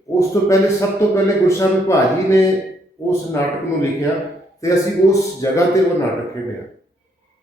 ਉਸ ਤੋਂ ਪਹਿਲੇ, ਸਭ ਤੋਂ ਪਹਿਲੇ ਗੁਰਸ਼ਾਨ ਭਾਜੀ ਨੇ ਉਸ ਨਾਟਕ ਨੂੰ ਲਿਖਿਆ ਤੇ ਅਸੀਂ ਉਸ ਜਗ੍ਹਾ ਤੇ ਉਹ ਨਾਟਕ ਖੇਡਿਆ।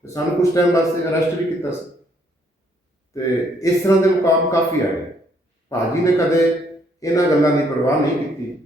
ਤੇ ਸਾਨੂੰ ਕੁਝ ਟਾਈਮ ਵਾਸਤੇ ਅਰੈਸਟ ਵੀ ਕੀਤਾ ਸੀ। ਤੇ ਇਸ ਤਰ੍ਹਾਂ ਦੇ ਮੁਕਾਮ ਕਾਫੀ ਆ ਆਏ ਭਾਜੀ ਨੇ ਕਦੇ ਇਹਨਾਂ ਗੱਲਾਂ ਦੀ ਪਰਵਾਹ ਨਹੀਂ ਕੀਤੀ।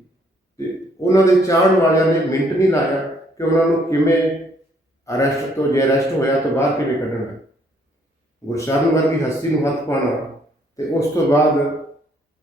ਉਹਨਾਂ ਦੇ ਚਾਹਣ ਵਾਲਿਆਂ ਨੇ ਮਿੰਟ ਨਹੀਂ ਲਾਇਆ ਕਿ ਉਹਨਾਂ ਨੂੰ ਕਿਵੇਂ ਅਰੈਸਟ ਤੋਂ ਜੇ ਅਰੈਸਟ ਹੋਇਆ ਤਾਂ ਬਾਹਰ ਕਿਵੇਂ ਕੱਢਣਾ ਗੁਰਸ਼ਰਨ ਵਰਗੀ ਹਸਤੀ ਨੂੰ ਹੱਥ ਪਾਉਣਾ ਤੇ ਉਸ ਤੋਂ ਬਾਅਦ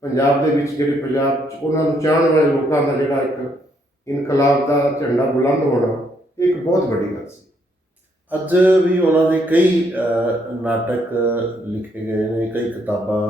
ਪੰਜਾਬ ਦੇ ਵਿੱਚ ਜਿਹੜੇ ਪੰਜਾਬ 'ਚ ਉਹਨਾਂ ਨੂੰ ਚਾਹਣ ਵਾਲੇ ਲੋਕਾਂ ਦਾ ਜਿਹੜਾ ਇੱਕ ਇਨਕਲਾਬ ਦਾ ਝੰਡਾ ਬੁਲੰਦ ਹੋਣਾ, ਇਹ ਇੱਕ ਬਹੁਤ ਵੱਡੀ ਗੱਲ ਸੀ। ਅੱਜ ਵੀ ਉਹਨਾਂ ਦੇ ਕਈ ਨਾਟਕ ਲਿਖੇ ਗਏ ਨੇ, ਕਈ ਕਿਤਾਬਾਂ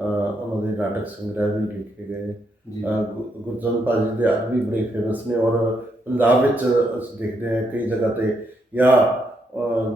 ਉਹਨਾਂ ਦੇ ਨਾਟਕ ਸੰਗ੍ਰਹਿ ਵੀ ਲਿਖੇ ਗਏ ਜੀ। ਅਹ, ਗੁ- ਗੁਰਜਨ ਭਾਜੀ ਦੇ ਅੱਜ ਵੀ ਬੜੇ ਫੇਮਸ ਨੇ ਔਰ ਪੰਜਾਬ ਵਿੱਚ ਅਸੀਂ ਦੇਖਦੇ ਹਾਂ ਕਈ ਜਗ੍ਹਾ ਤੇ ਜਾਂ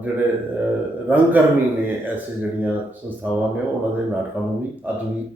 ਜਿਹੜੇ ਅਹ, ਰੰਗਕਰਮੀ ਨੇ ਐਸੇ ਜਿਹੜੀਆਂ ਸੰਸਥਾਵਾਂ ਨੇ ਉਹਨਾਂ ਦੇ ਨਾਟਕਾਂ ਨੂੰ ਵੀ ਅੱਜ ਵੀ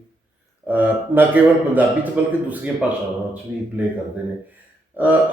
ਨਾ ਕੇਵਲ ਪੰਜਾਬੀ ਚ ਬਲਕਿ ਦੂਸਰੀਆਂ ਭਾਸ਼ਾਵਾਂ ਵਿੱਚ ਵੀ ਪਲੇ ਕਰਦੇ ਨੇ।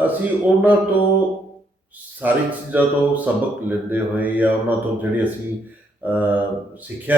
ਅਸੀਂ ਉਹਨਾਂ ਤੋਂ ਸਾਰੀ ਚੀਜ਼ਾਂ ਤੋਂ ਸਬਕ ਲੈਂਦੇ ਹੋਏ ਜਾਂ ਉਹਨਾਂ ਤੋਂ ਜਿਹੜੇ ਅਸੀਂ ਸਿੱਖਿਆ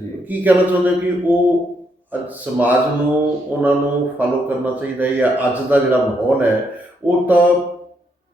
ਜੀ। ਕੀ ਕਹਿਣਾ ਚਾਹੁੰਦੇ ਕਿ ਉਹ ਅੱਜ ਸਮਾਜ ਨੂੰ, ਉਹਨਾਂ ਨੂੰ ਫਾਲੋ ਕਰਨਾ ਚਾਹੀਦਾ ਹੈ ਜਾਂ ਅੱਜ ਦਾ ਜਿਹੜਾ ਮਾਹੌਲ ਹੈ, ਉਹ ਤਾਂ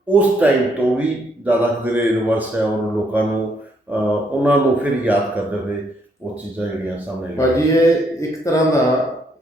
ਉਸ ਟਾਈਮ ਤੋਂ ਵੀ ਜ਼ਿਆਦਾ ਕਿਤੇ ਰਿਵਰਸ ਹੈ ਔਰ ਲੋਕਾਂ ਨੂੰ ਉਹਨਾਂ ਨੂੰ ਫਿਰ ਯਾਦ ਕਰਦੇ ਹੋਏ ਉਹ ਚੀਜ਼ਾਂ ਜਿਹੜੀਆਂ ਸਾਹਮਣੇ ਆਈਆਂ। ਭਾਜੀ, ਇਹ ਇੱਕ ਤਰ੍ਹਾਂ ਦਾ,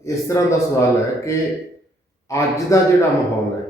ਇਸ ਤਰ੍ਹਾਂ ਦਾ ਸਵਾਲ ਹੈ ਕਿ ਅੱਜ ਦਾ ਜਿਹੜਾ ਮਾਹੌਲ ਹੈ,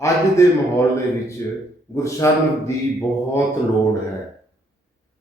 ਅੱਜ ਦੇ ਮਾਹੌਲ ਦੇ ਵਿੱਚ ਗੁਰਸ਼ਰਨ ਦੀ ਬਹੁਤ ਲੋੜ ਹੈ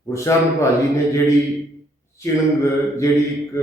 ਗੁਰਸ਼ਰਨ ਭਾਜੀ ਨੇ ਜਿਹੜੀ ਚਿਣਗ, ਜਿਹੜੀ ਇੱਕ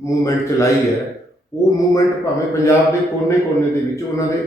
ਮੂਵਮੈਂਟ ਚਲਾਈ ਹੈ, ਉਹ ਮੂਵਮੈਂਟ ਭਾਵੇਂ ਪੰਜਾਬ ਦੇ ਕੋਨੇ-ਕੋਨੇ ਦੇ ਵਿੱਚ ਉਹਨਾਂ ਦੇ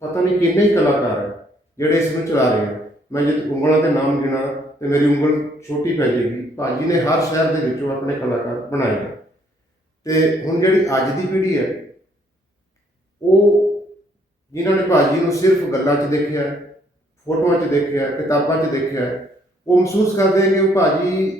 ਪਤਾ ਨਹੀਂ ਕਿੰਨੇ ਹੀ ਕਲਾਕਾਰ ਹੈ, ਜਿਹੜੇ ਇਸ ਨੂੰ ਚਲਾ ਰਹੇ ਹਨ। ਮੈਂ ਜੇ ਉਂਗਲਾਂ ਤੇ ਨਾਮ ਗਿਣਾ ਤੇ ਮੇਰੀ ਉਂਗਲ ਛੋਟੀ ਪੈ ਜਾਏਗੀ। ਭਾਜੀ ਨੇ ਹਰ ਸ਼ਹਿਰ ਦੇ ਵਿੱਚੋਂ ਆਪਣੇ ਕਲਾਕਾਰ ਬਣਾਏ ਨੇ। ਤੇ ਹੁਣ ਜਿਹੜੀ ਅੱਜ ਦੀ ਪੀੜ੍ਹੀ ਹੈ, ਉਹ ਜਿਨ੍ਹਾਂ ਨੇ ਭਾਜੀ ਨੂੰ ਸਿਰਫ ਗੱਲਾਂ 'ਚ ਦੇਖਿਆ, ਫੋਟੋਆਂ 'ਚ ਦੇਖਿਆ, ਕਿਤਾਬਾਂ 'ਚ ਦੇਖਿਆ, ਉਹ ਮਹਿਸੂਸ ਕਰਦੇ ਨੇ ਕਿ ਉਹ ਭਾਜੀ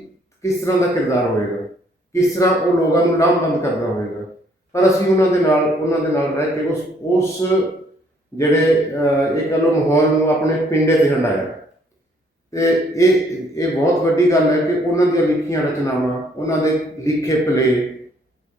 ਕਿਸ ਤਰ੍ਹਾਂ ਦਾ ਕਿਰਦਾਰ ਹੋਏਗਾ। ਕਿਸ ਤਰ੍ਹਾਂ ਉਹ ਲੋਕਾਂ ਨੂੰ ਲਾਮਬੰਦ ਕਰਦਾ ਹੋਏਗਾ ਪਰ ਅਸੀਂ ਉਹਨਾਂ ਦੇ ਨਾਲ, ਉਹਨਾਂ ਦੇ ਨਾਲ ਰਹਿ ਕੇ ਉਸ ਉਸ ਜਿਹੜੇ ਇਹ ਕਹ ਲਓ ਮਾਹੌਲ ਨੂੰ ਆਪਣੇ ਪਿੰਡੇ ਤੇ ਹੰਡਾਇਆ ਤੇ ਇਹ ਇਹ ਬਹੁਤ ਵੱਡੀ ਗੱਲ ਹੈ ਕਿ ਉਹਨਾਂ ਦੀਆਂ ਲਿਖੀਆਂ ਰਚਨਾਵਾਂ, ਉਹਨਾਂ ਦੇ ਲਿਖੇ ਪਲੇ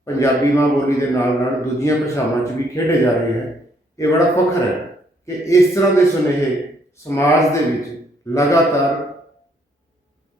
ਪੰਜਾਬੀ ਮਾਂ ਬੋਲੀ ਦੇ ਨਾਲ ਨਾਲ ਦੂਜੀਆਂ ਭਾਸ਼ਾਵਾਂ 'ਚ ਵੀ ਖੇਡੇ ਜਾ ਰਹੇ ਹੈ। ਇਹ ਬੜਾ ਫਖਰ ਹੈ ਕਿ ਇਸ ਤਰ੍ਹਾਂ ਦੇ ਸੁਨੇਹੇ ਸਮਾਜ ਦੇ ਵਿੱਚ ਲਗਾਤਾਰ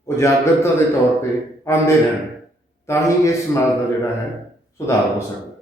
ਉਜਾਗਰਤਾ ਦੇ ਤੌਰ ਤੇ ਆਉਂਦੇ ਰਹਿਣ। ਤਾਂ ਹੀ ਇਹ ਸਮਾਜ ਦਾ ਜਿਹੜਾ ਹੈ ਸੁਧਾਰ ਹੋ ਸਕਦਾ।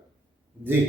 ਜੀ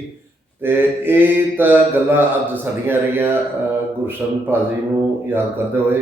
ਤੇ ਇਹ ਤਾਂ ਗੱਲਾਂ ਅੱਜ ਸਾਡੀਆਂ ਰਹੀਆਂ ਅਹ, ਗੁਰਸ਼ਰਨ ਭਾਜੀ ਨੂੰ ਯਾਦ ਕਰਦੇ ਹੋਏ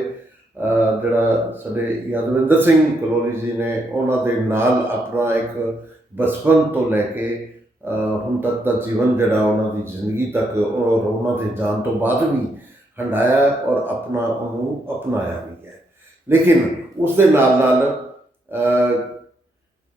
ਜਿਹੜਾ ਸਾਡੇ ਯਾਦਵਿੰਦਰ ਸਿੰਘ ਕਲੋਨੀ ਜੀ ਨੇ ਉਹਨਾਂ ਦੇ ਨਾਲ ਆਪਣਾ ਇੱਕ ਬਚਪਨ ਤੋਂ ਲੈ ਕੇ ਹੁਣ ਤੱਕ ਦਾ ਜੀਵਨ ਜਿਹੜਾ ਉਹਨਾਂ ਦੀ ਜ਼ਿੰਦਗੀ ਤੱਕ ਔਰ ਉਹਨਾਂ ਦੇ ਜਾਣ ਤੋਂ ਬਾਅਦ ਵੀ ਹੰਡਾਇਆ ਔਰ ਆਪਣਾ ਉਹਨੂੰ ਅਪਣਾਇਆ ਵੀ ਹੈ। ਲੇਕਿਨ ਉਸ ਦੇ ਨਾਲ ਨਾਲ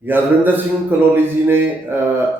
ਯਾਦਵਿੰਦਰ ਸਿੰਘ ਕਲੋਲੀ ਜੀ ਨੇ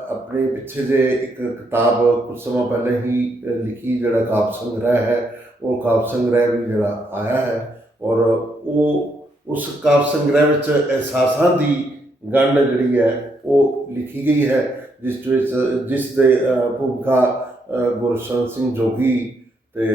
ਆਪਣੇ ਪਿੱਛੇ ਜੇ ਇੱਕ ਕਿਤਾਬ ਕੁਝ ਸਮਾਂ ਪਹਿਲੇ ਹੀ ਲਿਖੀ ਜਿਹੜਾ ਕਾਵਿ ਸੰਗ੍ਰਹਿ ਹੈ ਉਹ ਕਾਵਿ ਸੰਗ੍ਰਹਿ ਵੀ ਜਿਹੜਾ ਆਇਆ ਹੈ ਔਰ ਉਹ ਉਸ ਕਾਵਿ ਸੰਗ੍ਰਹਿ ਵਿੱਚ ਅਹਿਸਾਸਾਂ ਦੀ ਗੰਢ ਜਿਹੜੀ ਹੈ ਉਹ ਲਿਖੀ ਗਈ ਹੈ ਜਿਸ ਵਿੱਚ ਜਿਸ ਦੇ ਭੂਮਿਕਾ ਅਹ, ਸਿੰਘ ਜੋਗੀ ਤੇ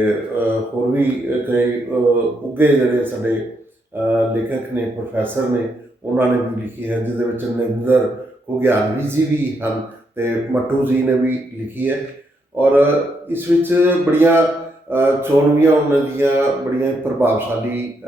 ਹੋਰ ਵੀ ਕਈ ਅਹ, ਉੱਘੇ ਜਿਹੜੇ ਸਾਡੇ ਲੇਖਕ ਨੇ ਪ੍ਰੋਫੈਸਰ ਨੇ ਉਹਨਾਂ ਨੇ ਵੀ ਲਿਖੀ ਹੈ ਜਿਹਦੇ ਵਿੱਚ ਨਰਿੰਦਰ ਘੁਗਿਆਲਵੀ ਜੀ ਵੀ ਹਨ ਤੇ ਮੱਟੂ ਜੀ ਨੇ ਵੀ ਲਿਖੀ ਹੈ। ਔਰ ਇਸ ਵਿੱਚ ਬੜੀਆਂ ਚੋਣਵੀਆਂ ਉਹਨਾਂ ਦੀਆਂ ਬੜੀਆਂ ਪ੍ਰਭਾਵਸ਼ਾਲੀ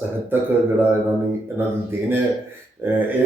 ਸਾਹਿਤਕ ਜਿਹੜਾ ਇਹਨਾਂ ਨੇ ਇਹਨਾਂ ਦੀ ਦੇਣ ਹੈ।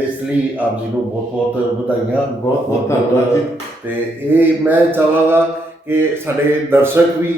ਇਸ ਲਈ ਆਪ ਜੀ ਨੂੰ ਬਹੁਤ ਬਹੁਤ ਵਧਾਈਆਂ ਬਹੁਤ ਬਹੁਤ ਧੰਨਵਾਦ ਜੀ। ਤੇ ਇਹ ਮੈਂ ਚਾਹਾਂਗਾ ਕਿ ਸਾਡੇ ਦਰਸ਼ਕ ਵੀ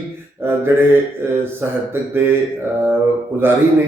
ਜਿਹੜੇ ਸਾਹਿਤਕ ਦੇ ਪੁਜਾਰੀ ਨੇ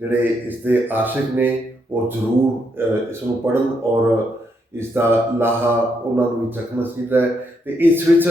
ਜਿਹੜੇ ਇਸ ਦੇ ਆਸ਼ਿਕ ਨੇ ਉਹ ਜ਼ਰੂਰ ਇਸ ਨੂੰ ਪੜ੍ਹਨ ਔਰ ਇਸ ਦਾ ਲਾਹਾ ਉਹਨਾਂ ਨੂੰ ਵੀ ਚੱਕਣਾ ਚਾਹੀਦਾ ਹੈ। ਤੇ ਇਸ ਵਿੱਚ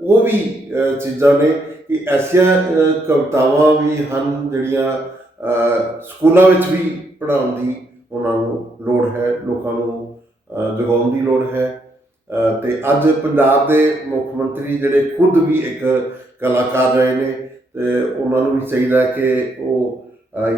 ਉਹ ਵੀ ਚੀਜ਼ਾਂ ਨੇ ਕਿ ਐਸੀਆਂ ਕਵਿਤਾਵਾਂ ਵੀ ਹਨ ਜਿਹੜੀਆਂ ਸਕੂਲਾਂ ਵਿੱਚ ਵੀ ਪੜ੍ਹਾਉਣ ਦੀ ਉਹਨਾਂ ਨੂੰ ਲੋੜ ਹੈ ਲੋਕਾਂ ਨੂੰ ਜਗਾਉਣ ਦੀ ਲੋੜ ਹੈ। ਅ, ਤੇ ਅੱਜ ਪੰਜਾਬ ਦੇ ਮੁੱਖ ਮੰਤਰੀ ਜਿਹੜੇ ਖੁਦ ਵੀ ਇੱਕ ਕਲਾਕਾਰ ਰਹੇ ਨੇ ਤੇ ਉਹਨਾਂ ਨੂੰ ਵੀ ਚਾਹੀਦਾ ਕਿ ਉਹ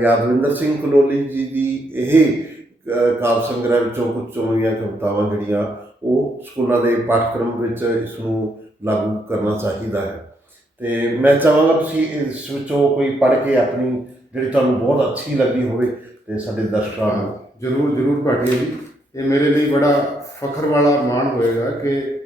ਯਾਦਵਿੰਦਰ ਸਿੰਘ ਕਲੋਲੀ ਜੀ ਦੀ ਇਹ ਅ, ਕਾਵਿ ਸੰਗ੍ਰਹਿ ਵਿੱਚੋਂ ਕੁਝ ਚੁਣੀਆਂ ਕਵਿਤਾਵਾਂ ਜਿਹੜੀਆਂ ਉਹ ਸਕੂਲਾਂ ਦੇ ਪਾਠਕ੍ਰਮ ਵਿੱਚ ਇਸ ਨੂੰ ਲਾਗੂ ਕਰਨਾ ਚਾਹੀਦਾ ਹੈ। ਤੇ ਮੈਂ ਚਾਹਾਂਗਾ ਤੁਸੀਂ ਇਸ ਵਿੱਚੋਂ ਕੋਈ ਪੜ੍ਹ ਕੇ ਆਪਣੀ ਜਿਹੜੀ ਤੁਹਾਨੂੰ ਬਹੁਤ ਅੱਛੀ ਲੱਗੀ ਹੋਵੇ ਤੇ ਸਾਡੇ ਦਰਸ਼ਕਾਂ ਨੂੰ ਜਰੂਰ ਜਰੂਰ ਭਾਟੀਆ ਜੀ। ਇਹ ਮੇਰੇ ਲਈ ਬੜਾ ਫਖਰ ਵਾਲਾ ਮਾਣ ਹੋਏਗਾ ਕਿ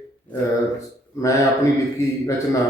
ਮੈਂ ਆਪਣੀ ਲਿਖੀ ਰਚਨਾ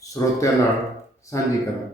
ਸਰੋਤਿਆਂ ਨਾਲ ਸਾਂਝੀ ਕਰਾਂ।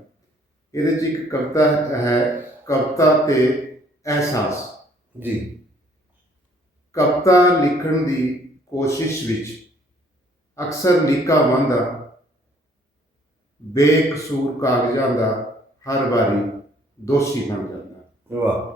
ਇਹਦੇ 'ਚ ਇੱਕ ਕਵਿਤਾ ਹੈ ਕਵਿਤਾ ਤੇ ਅਹਿਸਾਸ। ਜੀ। ਕਵਿਤਾ ਲਿਖਣ ਦੀ ਕੋਸ਼ਿਸ਼ ਵਿੱਚ ਅਕਸਰ ਲੀਕਾ ਵਾਂਦਾ ਬੇਕਸੂਰ ਕਾਗਜ਼ਾਂ ਦਾ ਹਰ ਵਾਰੀ ਦੋਸ਼ੀ ਬਣ ਜਾਂਦਾ। ਵਾਹ।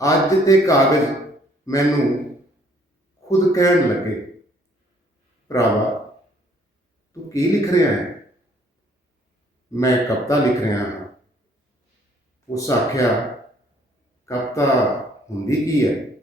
ਅੱਜ ਤੇ ਕਾਗਜ਼ ਮੈਨੂੰ ਖੁਦ ਕਹਿਣ ਲੱਗੇ ਭਰਾਵਾ ਤੂੰ ਕੀ ਲਿਖ ਰਿਹਾ ਹੈ? ਮੈਂ ਕਵਿਤਾ ਲਿਖ ਰਿਹਾ ਹਾਂ। ਉਸ ਆਖਿਆ, ਕਵਿਤਾ ਹੁੰਦੀ ਕੀ ਹੈ?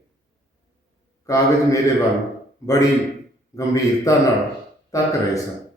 ਕਾਗਜ਼ ਮੇਰੇ ਵੱਲ ਬੜੀ ਗੰਭੀਰਤਾ ਨਾਲ ਤੱਕ ਰਹੇ ਸਨ।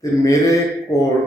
ਤੇ ਮੇਰੇ ਕੋਲ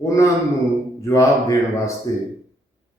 ਉਹਨਾਂ ਨੂੰ ਜਵਾਬ ਦੇਣ ਵਾਸਤੇ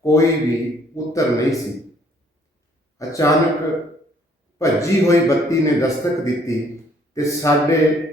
ਕੋਈ ਵੀ ਉੱਤਰ ਨਹੀਂ ਸੀ। ਅਚਾਨਕ ਭੱਜੀ ਹੋਈ ਬੱਤੀ ਨੇ ਦਸਤਕ ਦਿੱਤੀ ਤੇ ਸਾਡੇ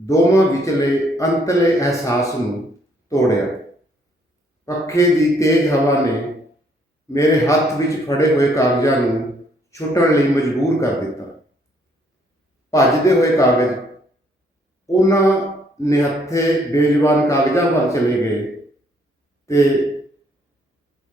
ਦੋਵਾਂ ਵਿਚਲੇ ਅੰਤਲੇ ਅਹਿਸਾਸ ਨੂੰ ਤੋੜਿਆ। ਪੱਖੇ ਦੀ ਤੇਜ਼ ਹਵਾ ਨੇ ਮੇਰੇ ਹੱਥ ਵਿੱਚ ਫੜੇ ਹੋਏ ਕਾਗਜ਼ਾਂ ਨੂੰ ਛੁੱਟਣ ਲਈ ਮਜਬੂਰ ਕਰ ਦਿੱਤਾ। ਭੱਜਦੇ ਹੋਏ ਕਾਗਜ਼, ਉਹਨਾਂ ਨਿਹੱਥੇ ਬੇਜ਼ਬਾਨ ਕਾਗਜ਼ਾਂ ਵੱਲ ਚਲੇ ਗਏ ਤੇ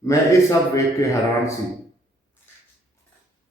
ਮੈਂ ਇਹ ਸਭ ਵੇਖ ਕੇ ਹੈਰਾਨ ਸੀ।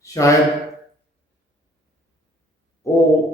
ਸ਼ਾਇਦ ਉਹ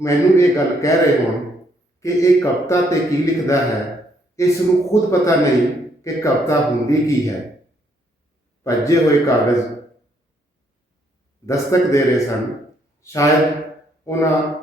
ਮੈਨੂੰ ਇਹ ਗੱਲ ਕਹਿ ਰਹੇ ਹੋਣ ਕਿ ਇਹ ਕਵਿਤਾ ਤੇ ਕੀ ਲਿਖਦਾ ਹੈ ਇਸ ਨੂੰ ਖੁਦ ਪਤਾ ਨਹੀਂ ਕਿ ਕਵਿਤਾ ਹੁੰਦੀ ਕੀ ਹੈ। ਭੱਜੇ ਹੋਏ ਕਾਗਜ਼ ਦਸਤਕ ਦੇ ਰਹੇ ਸਨ। ਸ਼ਾਇਦ ਉਹਨਾਂ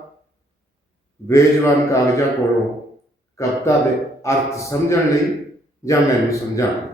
ਬੇਜਵਾਨ ਕਾਗਜ਼ਾਂ ਕੋਲੋਂ ਕਵਿਤਾ ਦੇ ਅਰਥ ਸਮਝਣ ਲਈ ਜਾਂ ਮੈਨੂੰ ਸਮਝਾਉਣ ਲਈ।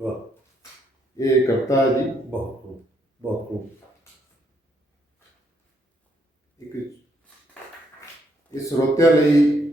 ਵਾਹ। ਇਹ ਕਵਿਤਾ ਜੀ ਬਹੁਤ ਬਹੁਤ ਖੂਬ। ਇੱਕ ਇਹ ਸਰੋਤਿਆਂ ਲਈ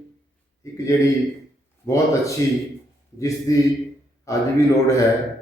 ਇੱਕ ਜਿਹੜੀ ਬਹੁਤ ਅੱਛੀ ਜਿਸ ਦੀ ਅੱਜ ਵੀ ਲੋੜ ਹੈ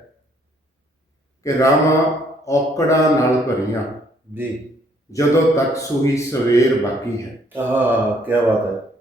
ਕਿ ਰਾਮਾ ਔਕੜਾਂ ਨਾਲ ਭਰੀਆਂ। ਜੀ। ਜਦੋਂ ਤੱਕ ਸੂਹੀ ਸਵੇਰ ਬਾਕੀ ਹੈ। ਆਹ ਕੀ ਬਾਤ ਹੈ।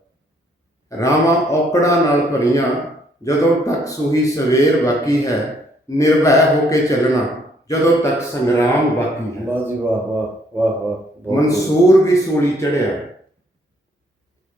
ਰਾਵਾਂ ਔਕੜਾਂ ਨਾਲ ਭਰੀਆਂ ਜਦੋਂ ਤੱਕ ਸੂਹੀ ਸਵੇਰ ਬਾਕੀ ਹੈ ਨਿਰਭੈ ਹੋ ਕੇ ਚੱਲਣਾ ਜਦੋਂ ਤੱਕ ਸੰਗਰਾਮ ਬਾਕੀ ਹੈ। ਵਾਹ ਜੀ ਵਾਹ ਵਾਹ ਵਾਹ ਵਾਹ ਮਨਸੂਰ ਵੀ ਸੂਲੀ ਚੜਿਆ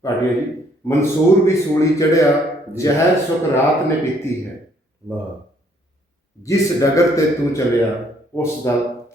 ਭਾਟੀਆ ਜੀ। ਮਨਸੂਰ ਵੀ ਸੂਲੀ ਚੜਿਆ। ਜ਼ਹਿਰ ਸੁਖ ਰਾਤ ਨੇ ਪੀਤੀ ਹੈ। ਵਾਹ। ਜਿਸ ਡਗਰ ਤੇ ਤੂੰ ਚੱਲਿਆ ਉਸ ਦਾ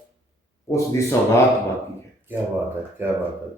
ਉਸ ਦੀ ਸੌਗਾਤ ਬਾਕੀ ਹੈ। ਕੀ ਬਾਤ ਹੈ ਕੀ ਬਾਤ ਹੈ।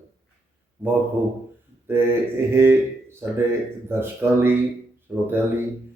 ਬਹੁਤ ਖੂਬ। ਤੇ ਇਹ ਸਾਡੇ ਦਰਸ਼ਕਾਂ ਲਈ ਸਰੋਤਿਆਂ ਲਈ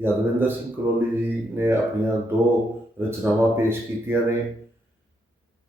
ਯਾਦਵਿੰਦਰ ਸਿੰਘ ਕਰੋਲੀ ਜੀ ਨੇ ਆਪਣੀਆਂ ਦੋ ਰਚਨਾਵਾਂ ਪੇਸ਼ ਕੀਤੀਆਂ ਨੇ।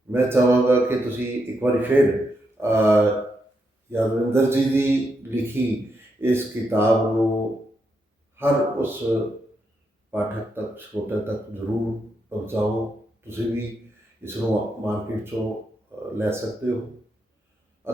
ਮੈਂ ਚਾਹਾਂਗਾ ਕਿ ਤੁਸੀਂ ਇੱਕ ਵਾਰੀ ਫਿਰ ਅਹ, ਯਾਦਵਿੰਦਰ ਜੀ ਦੀ ਲਿਖੀ ਇਸ ਕਿਤਾਬ ਨੂੰ ਹਰ ਉਸ ਪਾਠਕ ਤੱਕ ਸਰੋਤੇ ਤੱਕ ਜ਼ਰੂਰ ਪਹੁੰਚਾਓ। ਤੁਸੀਂ ਵੀ ਇਸ ਨੂੰ ਮਾਰਕੀਟ 'ਚੋਂ ਲੈ ਸਕਦੇ ਹੋ।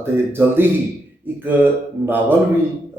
ਅਤੇ ਜਲਦੀ ਹੀ ਇੱਕ ਨਾਵਲ ਵੀ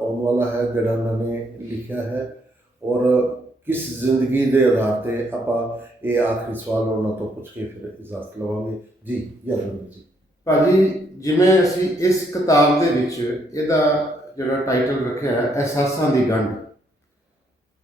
ਆਉਣ ਵਾਲਾ ਹੈ ਜਿਹੜਾ ਉਹਨਾਂ ਨੇ ਲਿਖਿਆ ਹੈ। ਔਰ ਕਿਸ ਜ਼ਿੰਦਗੀ ਦੇ ਆਧਾਰ ਤੇ ਆਪਾਂ ਇਹ ਆਖਰੀ ਸਵਾਲ ਉਹਨਾਂ ਤੋਂ ਪੁੱਛ ਕੇ ਫਿਰ ਇਜਾਜ਼ਤ ਲਵਾਂਗੇ। ਜੀ ਯਾਦਵਿੰਦਰ ਜੀ। ਭਾਜੀ, ਜਿਵੇਂ ਅਸੀਂ ਇਸ ਕਿਤਾਬ ਦੇ ਵਿੱਚ ਇਹਦਾ ਜਿਹੜਾ ਟਾਈਟਲ ਰੱਖਿਆ ਹੈ, ਅਹਿਸਾਸਾਂ ਦੀ ਗੰਢ।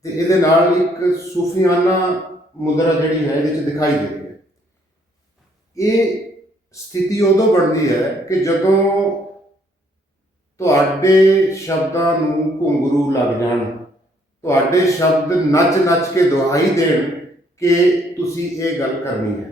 ਤੇ ਇਹਦੇ ਨਾਲ ਇੱਕ ਸੂਫੀਆਨਾ ਮੁਦਰਾ ਜਿਹੜੀ ਹੈ, ਇਹਦੇ ਵਿੱਚ ਦਿਖਾਈ ਦੇ ਰਹੀ ਹੈ। ਇਹ ਸਥਿਤੀ ਉਦੋਂ ਬਣਦੀ ਹੈ ਕਿ ਜਦੋਂ ਤੁਹਾਡੇ ਸ਼ਬਦਾਂ ਨੂੰ ਘੁੰਗਰੂ ਲੱਗ ਜਾਣ, ਤੁਹਾਡੇ ਸ਼ਬਦ ਨੱਚ-ਨੱਚ ਕੇ ਦੁਹਾਈ ਦੇਣ ਕਿ ਤੁਸੀਂ ਇਹ ਗੱਲ ਕਰਨੀ ਹੈ।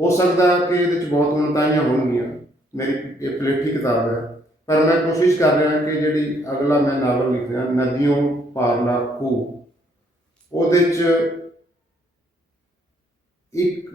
ਹੋ ਸਕਦਾ ਕਿ ਇਹਦੇ ਵਿੱਚ ਬਹੁਤ ਉਨਤਾਈਆਂ ਹੋਣਗੀਆਂ। ਮੇਰੀ ਇਹ ਪਲੇਠੀ ਕਿਤਾਬ ਹੈ। ਪਰ ਮੈਂ ਕੋਸ਼ਿਸ਼ ਕਰ ਰਿਹਾ ਕਿ ਜਿਹੜੀ ਅਗਲਾ ਮੈਂ ਨਾਵਲ ਲਿਖ ਰਿਹਾ ਨਦੀਆਂ ਪਾਰਲਾ ਖੂ ਉਹਦੇ 'ਚ ਇੱਕ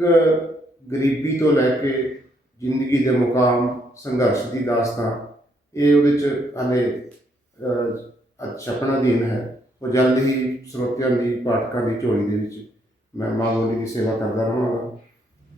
ਗਰੀਬੀ ਤੋਂ ਲੈ ਕੇ ਜ਼ਿੰਦਗੀ ਦੇ ਮੁਕਾਮ ਸੰਘਰਸ਼ ਦੀ ਦਾਸਤਾਂ ਇਹ ਉਹਦੇ 'ਚ ਹਲੇ ਅਹ, ਛਪਣਾ ਦੀਨ ਹੈ। ਉਹ ਜਲਦ ਹੀ ਸਰੋਤਿਆਂ ਦੀ ਪਾਠਕਾਂ ਦੀ ਝੋਲੀ ਦੇ ਵਿੱਚ ਮੈਂ ਮਾਂ ਬੋਲੀ ਦੀ ਸੇਵਾ ਕਰਦਾ ਰਹਾਂਗਾ।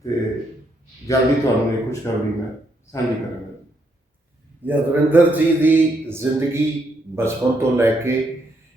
ਤੇ ਜਲਦੀ ਤੁਹਾਨੂੰ ਇਹ ਖੁਸ਼ਖਬਰੀ ਮੈਂ ਸਾਂਝੀ ਕਰਾਂਗਾ। ਯਾਦਵਿੰਦਰ ਜੀ ਦੀ ਜ਼ਿੰਦਗੀ ਬਚਪਨ ਤੋਂ ਲੈ ਕੇ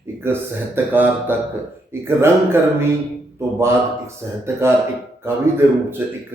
ਇੱਕ ਸਾਹਿਤਕਾਰ ਤੱਕ, ਇੱਕ ਰੰਗਕਰਮੀ ਤੋਂ ਬਾਅਦ ਇੱਕ ਸਾਹਿਤਕਾਰ, ਇੱਕ ਕਵੀ ਦੇ ਰੂਪ 'ਚ, ਇੱਕ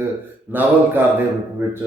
ਨਾਵਲਕਾਰ ਦੇ ਰੂਪ ਵਿੱਚ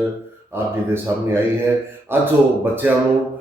ਆਪ ਜੀ ਦੇ ਸਾਹਮਣੇ ਆਈ ਹੈ। ਅੱਜ ਉਹ ਬੱਚਿਆਂ ਨੂੰ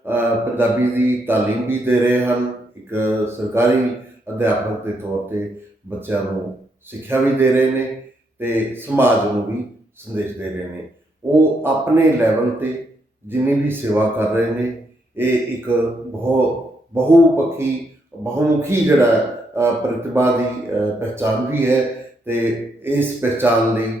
ਪੰਜਾਬੀ ਦੀ ਤਾਲੀਮ ਵੀ ਦੇ ਰਹੇ ਹਨ, ਇੱਕ ਸਰਕਾਰੀ ਅਧਿਆਪਕ ਦੇ ਤੌਰ ਤੇ ਬੱਚਿਆਂ ਨੂੰ ਸਿੱਖਿਆ ਵੀ ਦੇ ਰਹੇ ਨੇ। ਤੇ ਸਮਾਜ ਨੂੰ ਵੀ ਸੰਦੇਸ਼ ਦੇ ਰਹੇ ਨੇ। ਉਹ ਆਪਣੇ ਲੈਵਲ ਤੇ ਜਿੰਨੀ ਵੀ ਸੇਵਾ ਕਰ ਰਹੇ ਨੇ ਇਹ ਇੱਕ ਬਹੁ ਬਹੁਪੱਖੀ ਬਹੁਮੁਖੀ ਜਿਹੜਾ ਪ੍ਰਤਿਭਾ ਦੀ ਅ, ਵੀ ਹੈ ਤੇ ਇਸ ਪਹਿਚਾਨ ਲਈ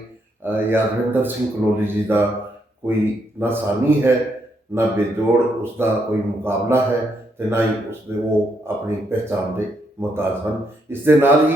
ਯਾਦਵਿੰਦਰ ਸਿੰਘ ਕਲੋਲੀ ਜੀ ਦਾ ਕੋਈ ਨਾ ਸਾਨੀ ਹੈ ਨਾ ਬੇਜੋੜ ਉਸ ਦਾ ਕੋਈ ਮੁਕਾਬਲਾ ਹੈ ਤੇ ਨਾ ਹੀ ਉਸ ਦੇ ਉਹ ਆਪਣੀ ਪਹਿਚਾਨ ਦੇ ਮੁਹਤਾਜ ਹਨ। ਇਸ ਦੇ ਨਾਲ ਹੀ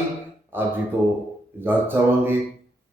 ਆਪ ਜੀ ਤੋਂ ਇਜਾਜ਼ਤ ਚਾਹਾਂਗੇ।